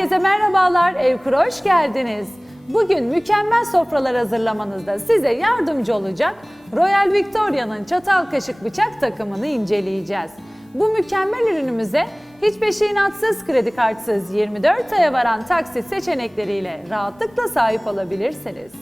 Herkese merhabalar, Evkur'a hoş geldiniz. Bugün mükemmel sofralar hazırlamanızda size yardımcı olacak Royal Victoria'nın çatal kaşık bıçak takımını inceleyeceğiz. Bu mükemmel ürünümüze hiç peşinatsız, kredi kartsız 24 aya varan taksit seçenekleriyle rahatlıkla sahip olabilirsiniz.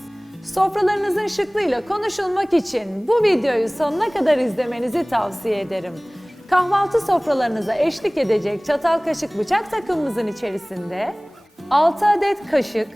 Sofralarınızın şıklığıyla konuşulmak için bu videoyu sonuna kadar izlemenizi tavsiye ederim. Kahvaltı sofralarınıza eşlik edecek çatal kaşık bıçak takımımızın içerisinde 6 adet kaşık,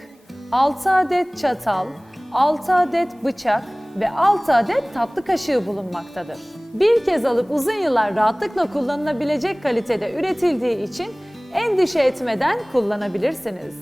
6 adet çatal, 6 adet bıçak ve 6 adet tatlı kaşığı bulunmaktadır. Bir kez alıp uzun yıllar rahatlıkla kullanılabilecek kalitede üretildiği için endişe etmeden kullanabilirsiniz.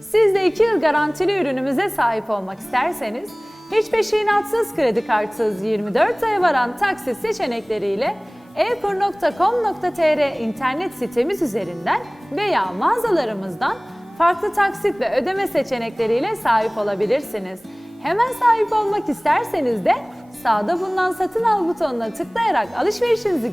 Siz de 2 yıl garantili ürünümüze sahip olmak isterseniz, hiç peşinatsız kredi kartsız 24 aya varan taksit seçenekleriyle evkur.com.tr internet sitemiz üzerinden veya mağazalarımızdan farklı taksit ve ödeme seçenekleriyle sahip olabilirsiniz. Hemen sahip olmak isterseniz de sağda bulunan satın al butonuna tıklayarak alışverişinizi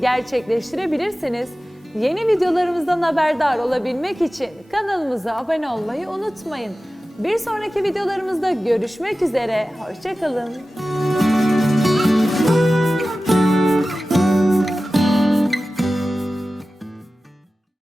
gerçekleştirebilirsiniz. Yeni videolarımızdan haberdar olabilmek için kanalımıza abone olmayı unutmayın. Bir sonraki videolarımızda görüşmek üzere, hoşçakalın.